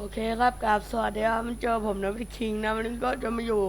โอเคครับกราบสวัสดีครับมันเจอผมนะพี่คิงนะวันนี้ก็จะมาอยู่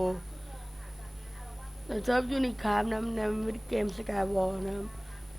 ในเซิร์ฟยูนิคาร์นะในมิดเกมสกายวอลนะครับ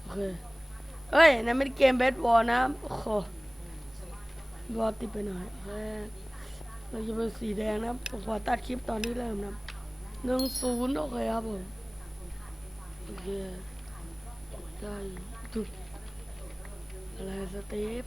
โอเคเอ้ยในมิดเกมเบสวอลนะโอ้โหบอลติดไปหน่อยโอเคเราจะเป็นสีแดงนะผมขอตัดคลิปตอนที่เริ่มนะหนึ่งศูนย์โอเคครับผมโอเคได้ถูกอะไรสเตป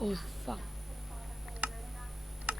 โอ้ฟัก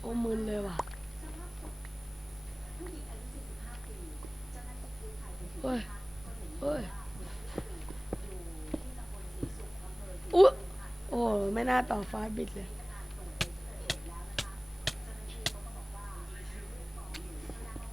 โอ้มึนเลยว่ะเฮ้ยเฮ้ยอุ๊ยโอ้ไม่น่าต่อฟ้าบิดเลย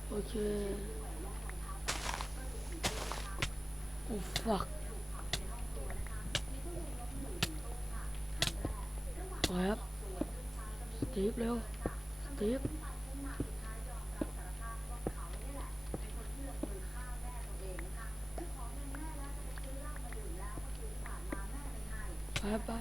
โอเคโอ้ฟัก ไปครับ สตีฟเร็ว สตีฟไปไป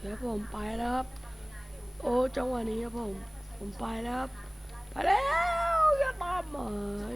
เดี๋ยวผมไปแล้วครับ โอ้จังหวะนี้ครับผม ผมไปแล้วครับ ไปแล้วอย่าตามมา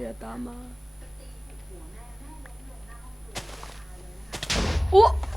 อย่าตามมาอุ๊อ่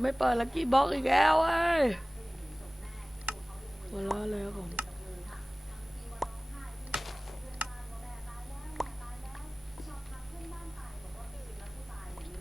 ไม่เปิดลักกี้บ็อกอีกแล้วเอ้ยหัวเราะเลยครับผม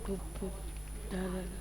ปุ๊บปุ๊บได้ได้ได้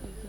โอเค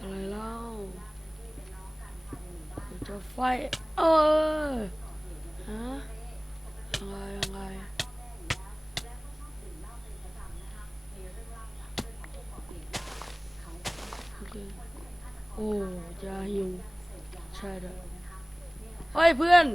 อะไรเล่าเดี๋ยวจะ ไฟ เออฮะยังไงยังไงโอ้ยาหิวใช่เด้อเฮ้ยเพื่อน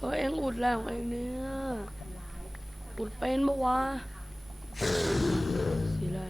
เฮ้ยเอ็งอุดแล้วเองเนี่ยอุดเป็นปะวะสีอะไร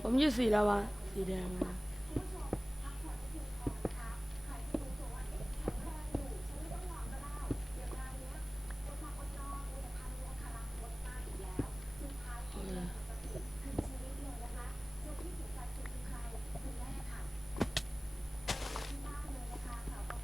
ผมยืดสีแล้ววะสีแดงนะ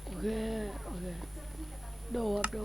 โอเคโอ เคโอเคโดครับโด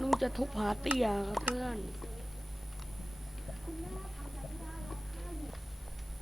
ลุงจะทุบหาเตียครับเพื่อน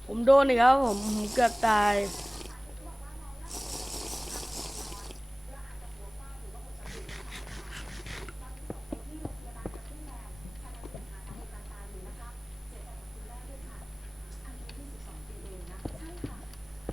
ผมโดนอีกแล้วผมผมเกือบตาย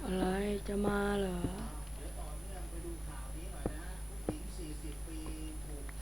อะไรจะมาเหรอ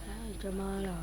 ใช่จะมาเหรอ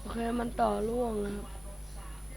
โอเค มันต่อล่วงนะครับ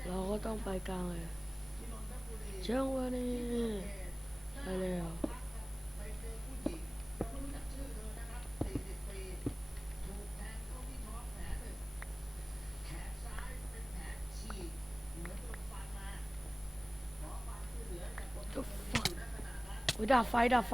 เราก็ต้องไปกลางเลยเจ้าวันนี้ไปแล้วโอ้ยดาบไฟดาบไฟ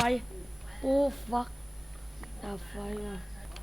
โอ้ fuck ดาบไฟอะ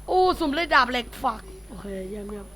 โอ้สุ่มเลยดาบเหล็ก fuck โอเคเยี่ยมเยี่ยม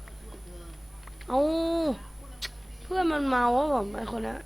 เอา พื่อนมันเมาวะผมไอคนนั้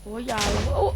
โอ้ยาวโอ้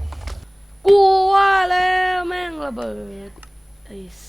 กลัวแล้วแม่งระเบิดไอ้ส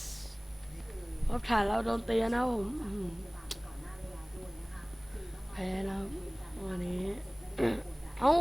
รถถ่านเราโดนเตียนะผมแพ้แล้ววันนี้ เอ้า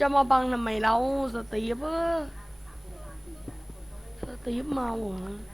จะมาบังทำไมเราสตีฟเออสตีฟเมาเหรอ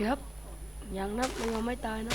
ครับยังนะมันยังไม่ตายนะ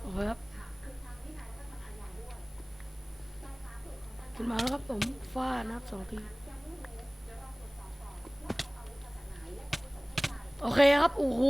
โอเคครับขึ้นมาแล้วครับผมฟาดนะครับสองทีโอเคครับโอ้โห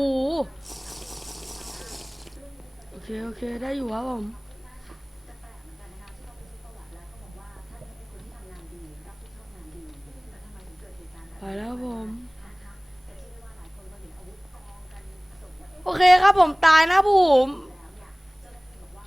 โอเคโอเคได้อยู่ครับผมไปแล้วครับผม โอ เคครับผมตายนะผม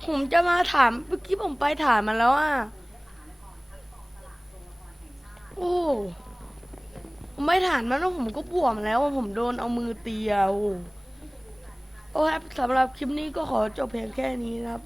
ผมจะมาถามเมื่อกี้ผมไปถามมันแล้วอะโอ้ผมไม่ถามมันแล้วผมก็บวมแล้วผมโดนเอามือตีอะโอ้โอ้ครับสำหรับคลิปนี้ก็ขอจบเพียงแค่นี้นะครับ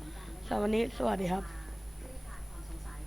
สำหรับวันนี้สวัสดีครับ